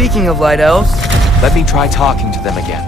Speaking of light elves, Let me try talking to them again.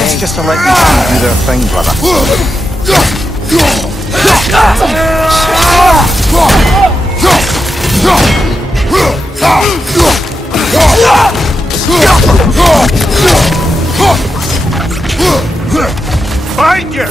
It's just to let these things do their thing, brother. Find you!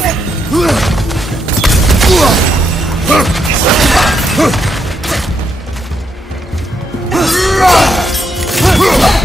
Behind you!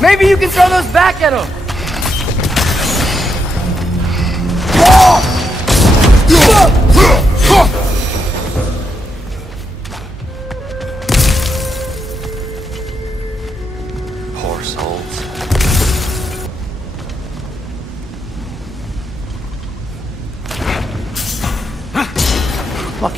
Maybe you can throw those back at him.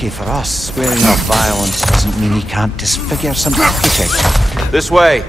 Lucky for us, swearing off violence doesn't mean he can't disfigure some architecture. This way.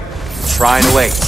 Shrine awaits.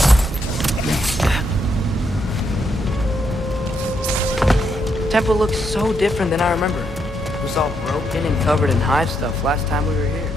Temple looks so different than I remember. It was all broken and covered in hive stuff last time we were here.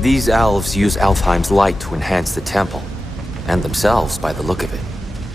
These elves use Alfheim's light to enhance the temple. And themselves, by the look of it.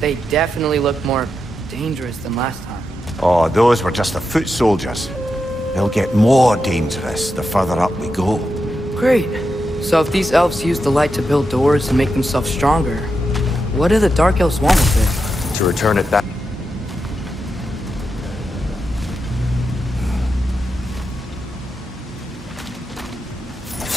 They definitely look more dangerous than last time. Oh, those were just the foot soldiers. They'll get more dangerous the further up we go. Great. So if these elves use the light to build doors and make themselves stronger, what do the dark elves want with it? To return it back.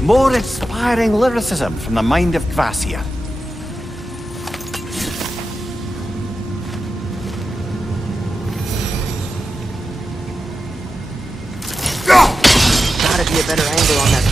More inspiring lyricism from the mind of Kvasir.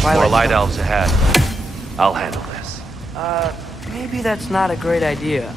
Angle twilight. More light elves ahead. I'll handle this. Uh, maybe that's not a great idea.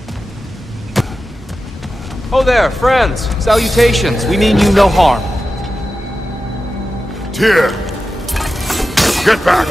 Oh there, friends. Salutations. We mean you no harm. Tyr! Get back!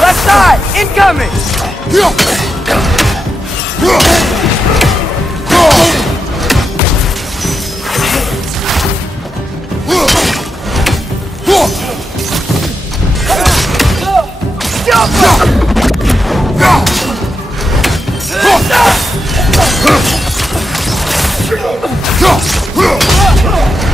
Left side! Incoming!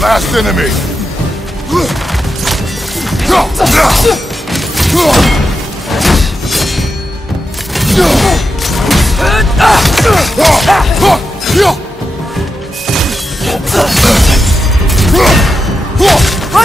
Last enemy!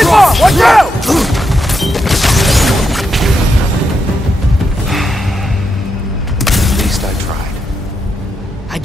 Bar! Watch out!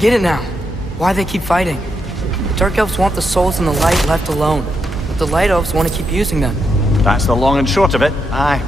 Get it now. Why they keep fighting. The Dark Elves want the souls and the light left alone. But the Light Elves want to keep using them. That's the long and short of it. Aye.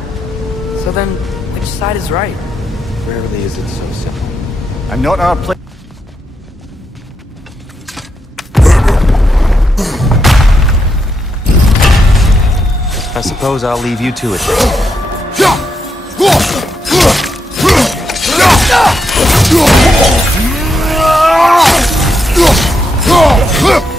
So then, which side is right? Rarely is it so simple. I'm not our place. I suppose I'll leave you to it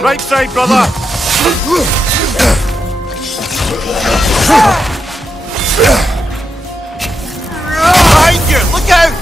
Right side, brother! Behind you! Look out!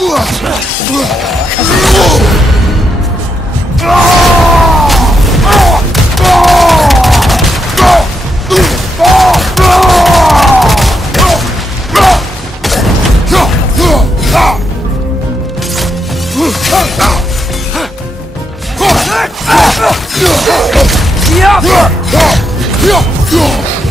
Watch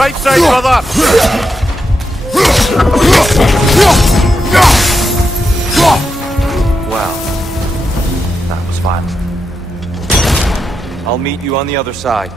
Right side, brother! I'll meet you on the other side.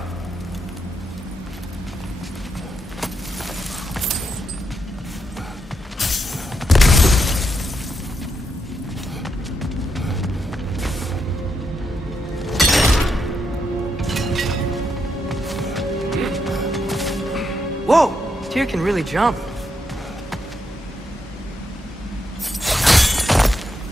Whoa! Tyr can really jump.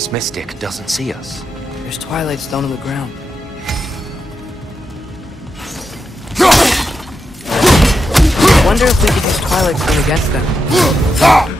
This mystic doesn't see us. There's Twilight Stone on the ground. I Wonder if we could use Twilight Stone against them.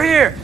Over here!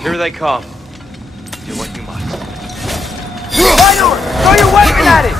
Here they come. Do what you must. Fire! Throw your weapon at it!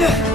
Behind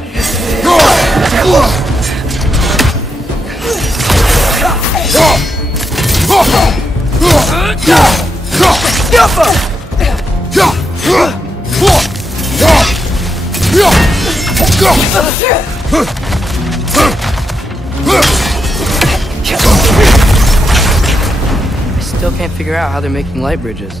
how they're making light bridges.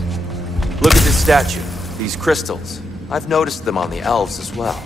Look at this statue. These crystals. I've noticed them on the elves as well.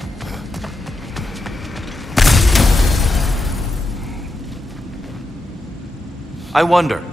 I wonder,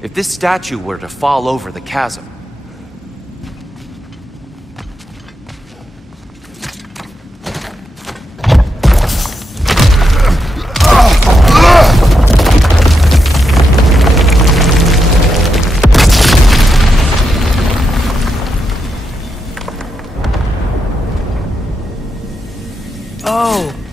if this statue were to fall over the chasm,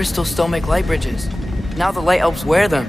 crystals still make light bridges. Now the light elves wear them.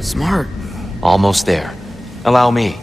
Smart. almost there. Allow me.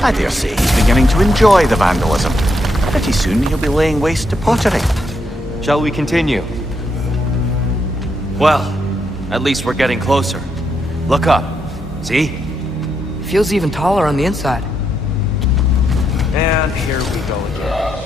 I dare say he's beginning to enjoy the vandalism. Pretty soon he'll be laying waste to pottery. Shall we continue? Well, at least we're getting closer. Look up. See? Feels even taller on the inside. And here we go again.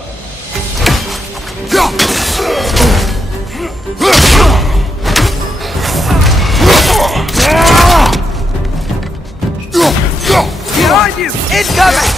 Behind you! Incoming!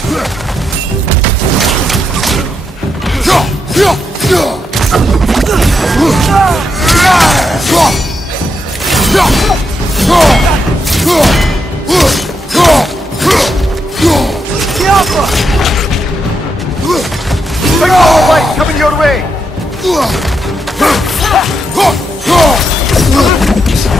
Big ball light coming your way!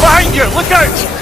Behind you! Look out!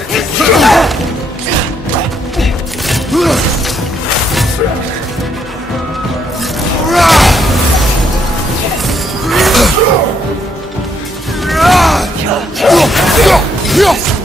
Behind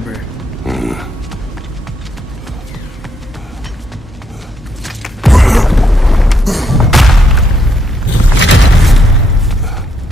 than I remember.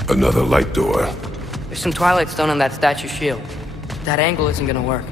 Another light door. There's some Twilight Stone on that statue shield. That angle isn't gonna work.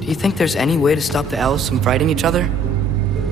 Do you think there's any way to stop the elves from fighting each other?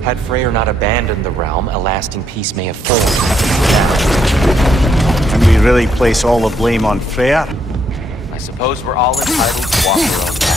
Had Freyr not abandoned the realm, a lasting peace may have formed. Can we really place all the blame on Freya? Suppose we're all entitled to walk our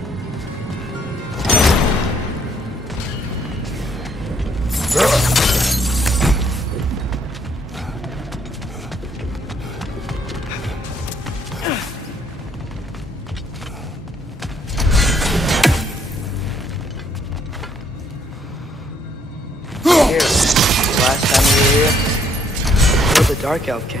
Dark Elf King.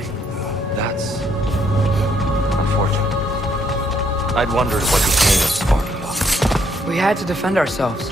That's unfortunate. I'd wondered what became of Svartáljǫfurr. We had to defend ourselves.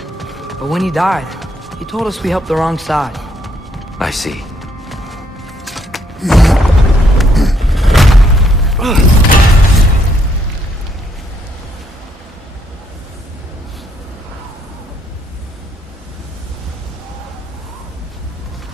But when he died, he told us we helped the wrong side. I see.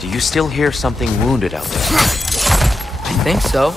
Do you still hear something wounded out there? I think so.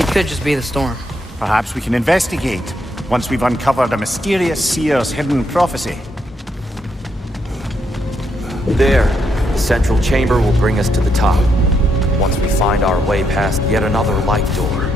It could just be the storm. Perhaps we can investigate once we've uncovered a mysterious seer's hidden prophecy. There. The central chamber will bring us to the top. once we find our way past yet another light door.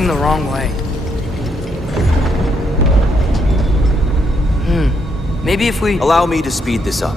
Facing the wrong way. Hmm. Maybe if we... Allow me to speed this up.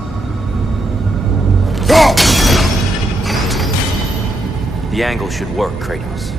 The angle should work, Kratos.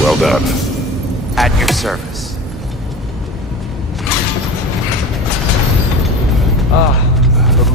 Well done. At your service.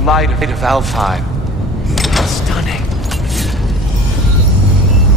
Light of Alfheim. Stunning.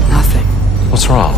Nothing. What's wrong?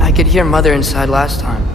I could hear Mother inside last time.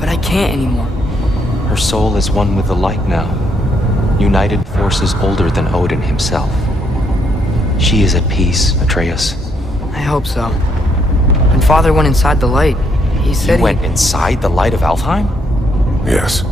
But I can't anymore. Her soul is one with the light now. United forces older than Odin himself. She is at peace, Atreus. I hope so. When Father went inside the light, he said You went inside the light of Alfheim? Yes.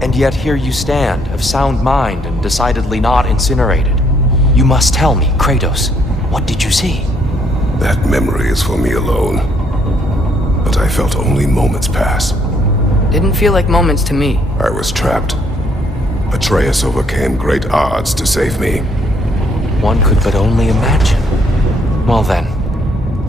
And yet here you stand, of sound mind and decidedly not incinerated. You must tell me, Kratos, what did you see? That memory is for me alone. But I felt only moments pass. didn't feel like moments to me. I was trapped. Atreus overcame great odds to save me. One could but only imagine. Well then,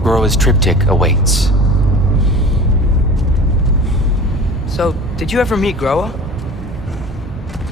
Groa's triptych awaits. So, did you ever meet Groa?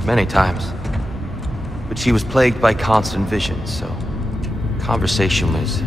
Many times. But she was plagued by constant visions, so conversation was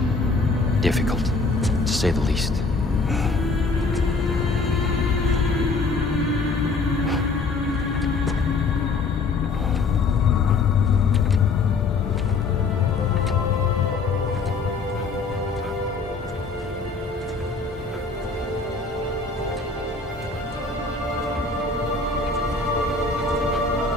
difficult, to say the least.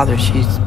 Father, she's...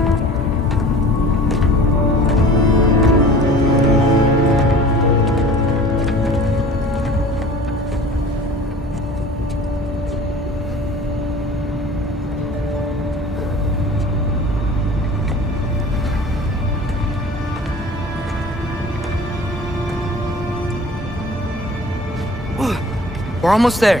We're almost there.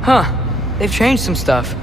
Huh. They've changed some stuff.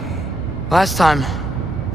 Last time,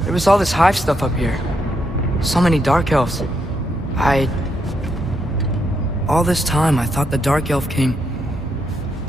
there was all this hive stuff up here. So many dark elves. I... All this time, I thought the dark elf king...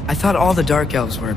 I thought all the dark elves were...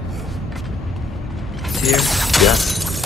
Here. Yes.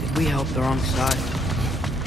Did we help the wrong side?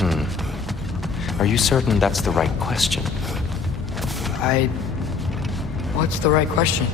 Hmm. Are you certain that's the right question? I... What's the right question?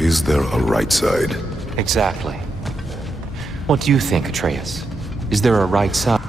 Is there a right side? Exactly. What do you think, Atreus? Is there a right side?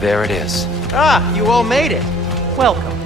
There it is. Ah, you all made it. Welcome.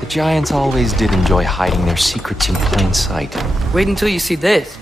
The giants always did enjoy hiding their secrets in plain sight. Wait until you see this.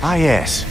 Ah, yes.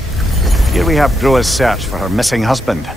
Here we have Groa's search for her missing husband.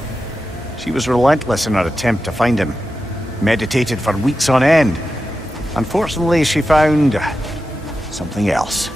She was relentless in her attempt to find him. Meditated for weeks on end. Unfortunately, she found... something else.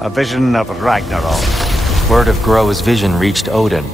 A vision of Ragnarok. Word of Groa's vision reached Odin.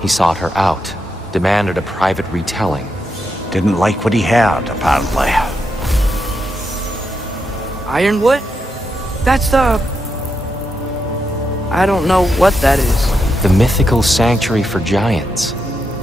He sought her out, demanded a private retelling. Didn't like what he heard, apparently. Ironwood? That's the... I don't know what that is. The mythical sanctuary for giants.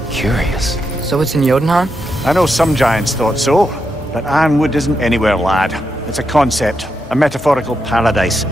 Curious. So it's in Jotunheim? I know some giants thought so, but Ironwood isn't anywhere, lad. It's a concept, a metaphorical paradise.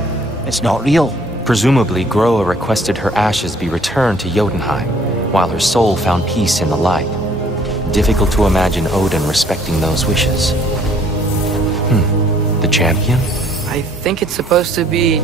It's not real. Presumably, Groa requested her ashes be returned to Jotunheim, while her soul found peace in the light. Difficult to imagine Odin respecting those wishes. Hmm. The champion? I think it's supposed to be...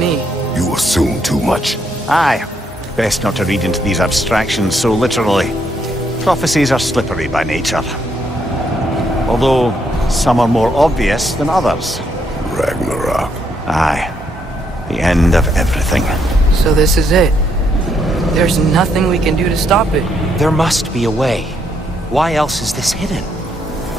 me. You assume too much. Aye. Best not to read into these abstractions so literally. Prophecies are slippery by nature. Although, some are more obvious than others. Ragnarok. Aye. The end of everything. So this is it. There's nothing we can do to stop it. There must be a way. Why else is this hidden?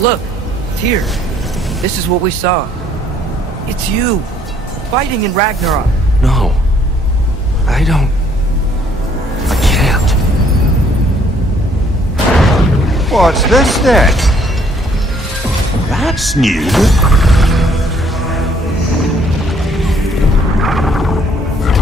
Look, here. This is what we saw. It's you, fighting in Ragnarok. No. I don't... I can't. What's this then? That's new.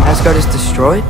Asgard is destroyed?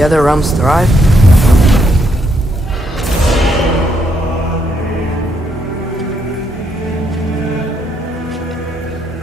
The other realms thrive?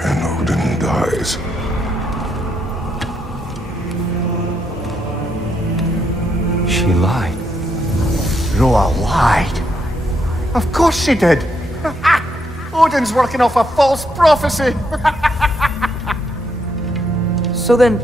And Odin dies. She lied. Groa lied. Of course she did. Odin's working off a false prophecy. So then,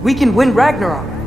we can win Ragnarok.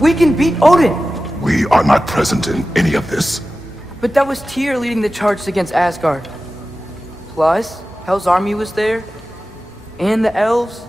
We can beat Odin! We are not present in any of this. But that was Tyr leading the charge against Asgard. Plus, Hell's army was there. And the elves.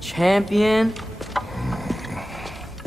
Champion.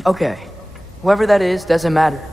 Okay, whoever that is doesn't matter.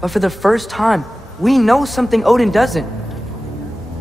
But for the first time, we know something Odin doesn't.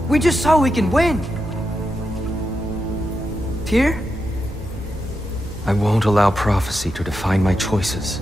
We just saw we can win. Tyr? I won't allow prophecy to define my choices.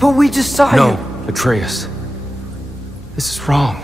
But we just saw No. Atreus. This is wrong.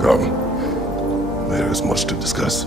Come. There is much to discuss.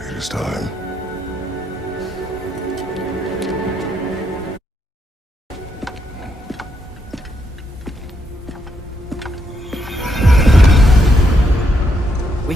It is time.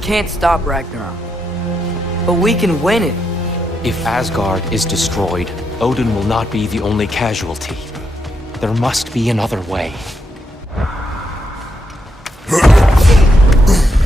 Can't stop Ragnarok. But we can win it. If Asgard is destroyed, Odin will not be the only casualty. There must be another way.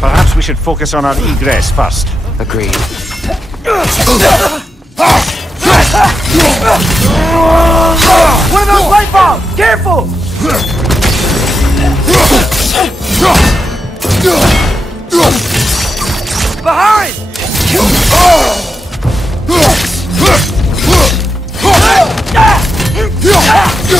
Perhaps we should focus on our egress first. Agreed. One of those light bombs! Careful! Behind!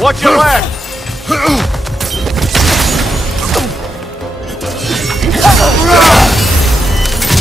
Watch your left.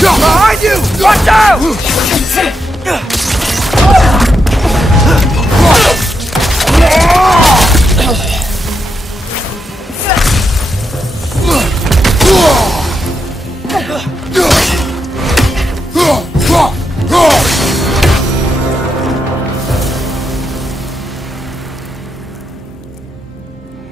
Behind you! Watch out!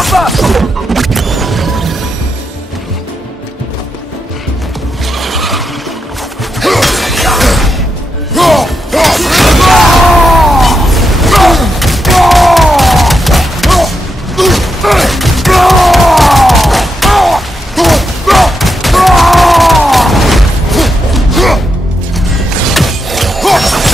Left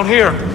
Down here!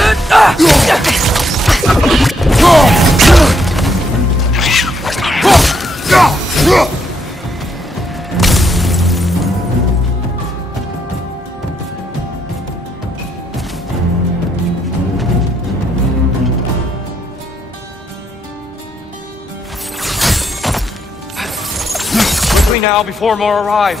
Before more arrive!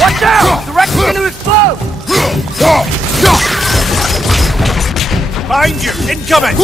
Watch out! The wreck's going to explode! Behind you! Incoming!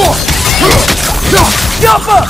Jumper!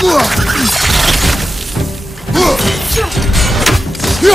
We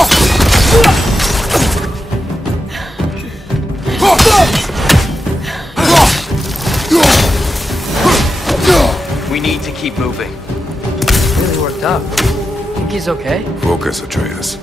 need to keep moving. Really worked up. Think he's okay? Focus, Atreus.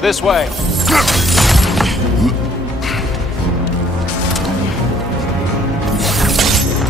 This way.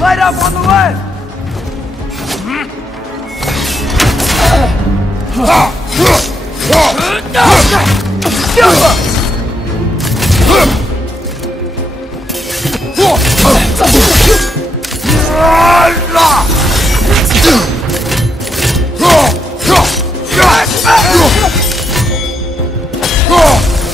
Light up on the left! Maybe